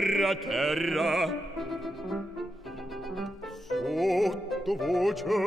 terra, terra. Sottovoce.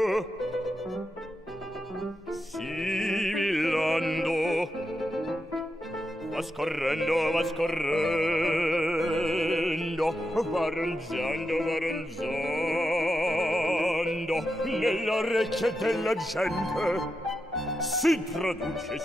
Sibilando. Va scorrendo, va scorrendo Va ronzando, va ronzando Nell'orecchie della gente si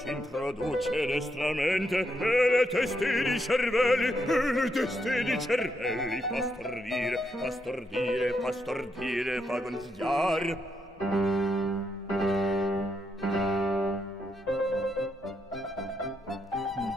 introduce destramente E le testini cervelli, e le testini cervelli Fa stordire, fa stordire, fa stordire, fa gonziar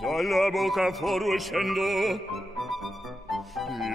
Dalla bocca fuoriuscendo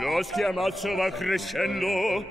Lo schiamazzo va crescendo.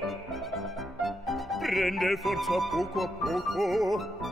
Prende forza poco a poco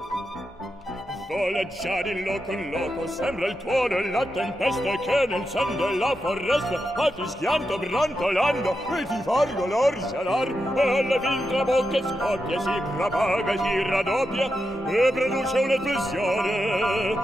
Voleggiare in loco in loco sembra il tuono e la tempesta che nel sen della foresta va fischiando, brontolando e ti fargo l'orsalar e alla fin tra bocche scoppia, si propaga, si raddoppia e produce un'esplosione.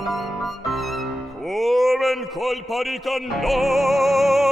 Come in colpa di cannone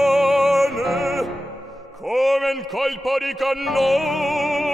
come in colpa di cannone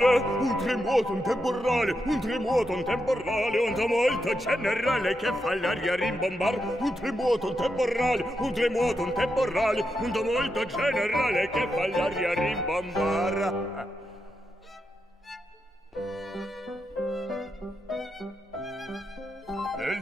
generale, un tremoto, un temporale, un tremoto, un temporale, un tumulto generale che fa l'aria rimbombar, un tremoto, un temporale, un tremoto, un temporale, un tumulto generale che fa l'aria rimbombar.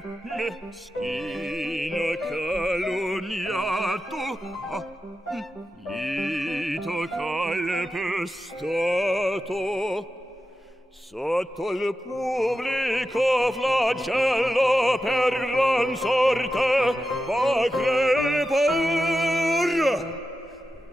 Meschino calunniato, Lito calpestato, Sotto il pubblico flagello per gran sorte va crepar.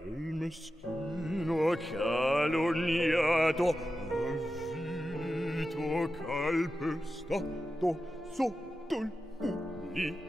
Il meschino calunniato, Vito calpestato, sotto dolpulina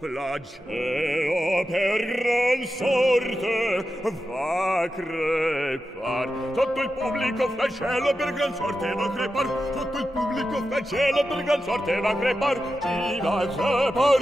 la geo per gran sorte va crepar sotto il pubblico flagello per gran sorte va crepar sotto il pubblico flagello per gran sorte va crepar si va crepar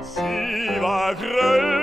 si va crepar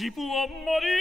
si può morire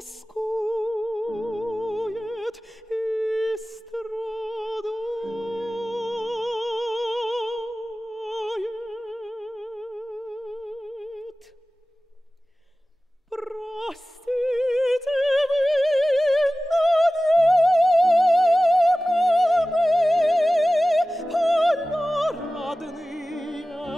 school.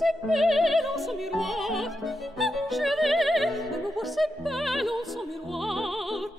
c'est belle en son miroir La rougerie de me voir c'est belle son miroir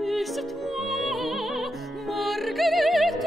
Et c'est toi, Marguerite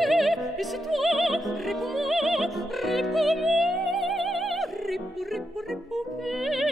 Et c'est toi, réponds-moi, réponds-moi Réponds, réponds, réponds, réponds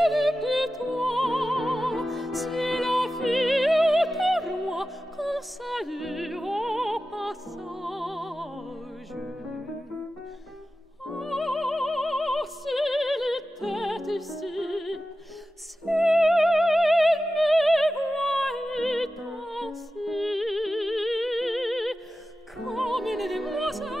di mosa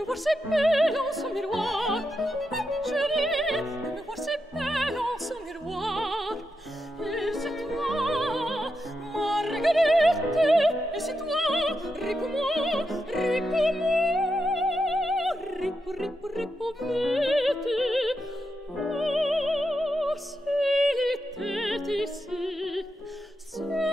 me voir si belle en son miroir Chérie, de me voir si belle en son miroir Et c'est toi, Marguerite Et c'est toi, Rico-moi, Rico-moi Rico, Rico, Rico, Rico,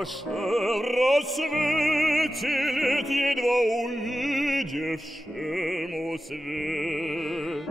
Иона шевра светилет, едва увидевшему свет.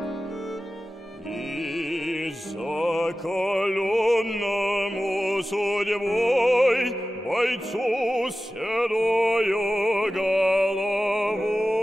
И закаленному судьбой бойцу седою головой.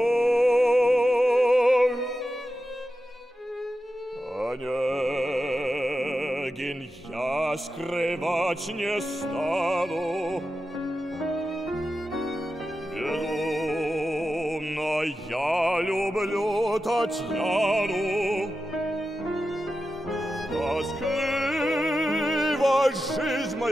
Онегин я скрывать не стану,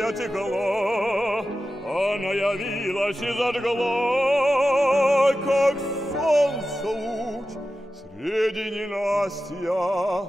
моя текла, Она явилась и зажгла, Как солнце луч среди ненастья.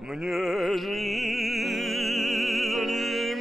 Мне жизнь и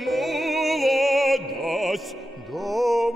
молодость, Да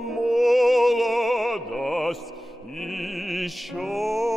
молодость еще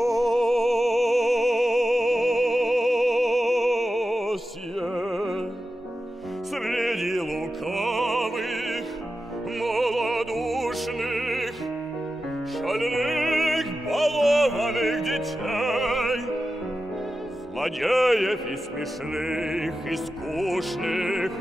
Злодеев и смешных, и скучных,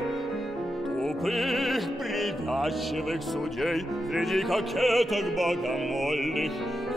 Тупых, привязчивых судей, Среди кокеток богомольных,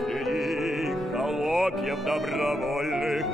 Среди холопьев добровольных,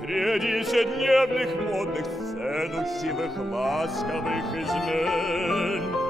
Среди седневных модных сцен Учивых ласковых измен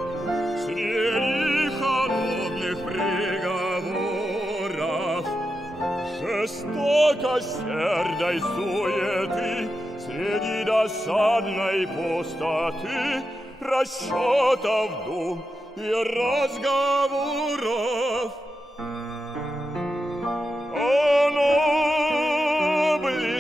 Жестоко сердой суеты Среди досадной пустоты Расчетов дум и разговоров.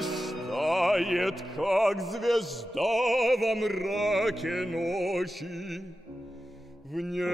Сияет, как звезда во мраке ночи, В небе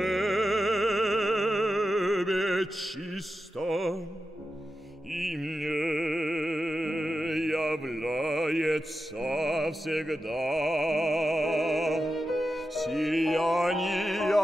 чисто, И мне является всегда Сияние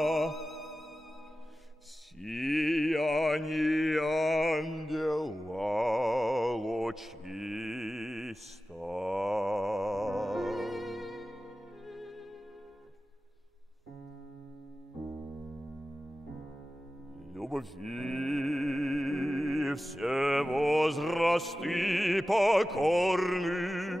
возрасты покорны,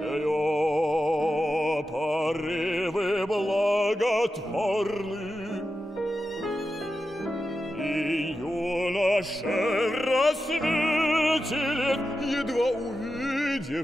Ее порывы благотворны, Юноше рассветилен, едва увидевшему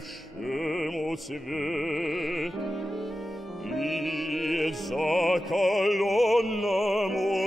свет. И закаленному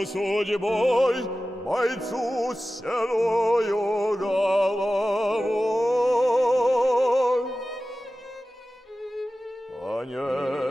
судьбой бойцу с седою головой.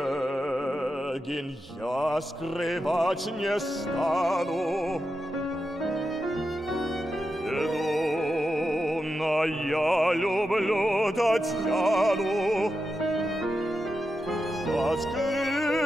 Онегин я скрывать не стану, я люблю Татьяну. Тоскливо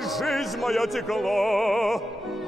жизнь моя текла,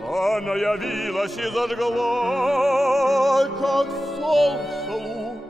Она явилась и зажгла, Как солнце луч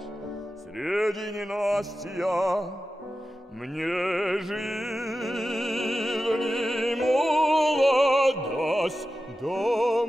среди ненастья. Мне жизнь и молодость, да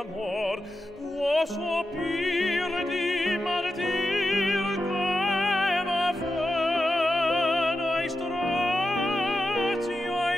amor può sopir di martir come frena strazio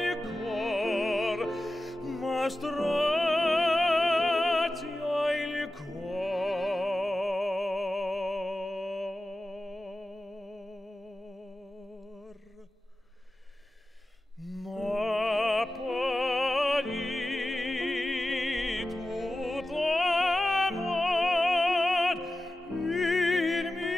il cor ma strazio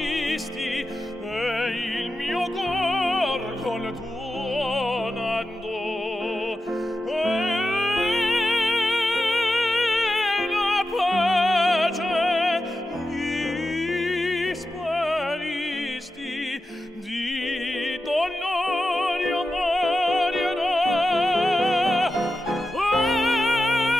Christi e il mio cor col tuo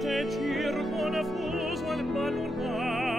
te circonfuso al malumar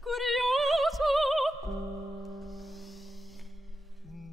curioso.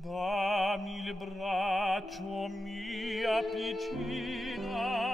Dammi il braccio mia piccina.